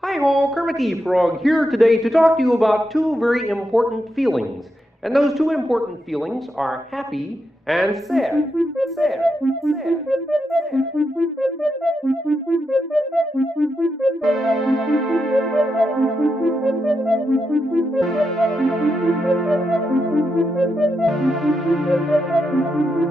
Hi ho, Kermit the Frog here today to talk to you about two very important feelings. And those two important feelings are happy and sad. Sad.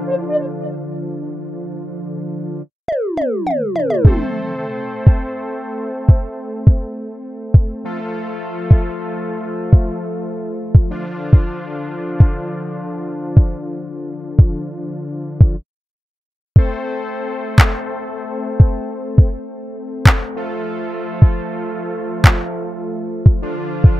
Sad.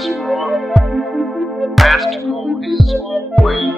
This frog has to go his own way.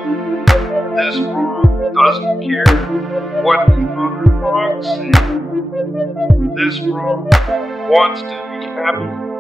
This frog doesn't care what the other frogs say. This frog wants to be happy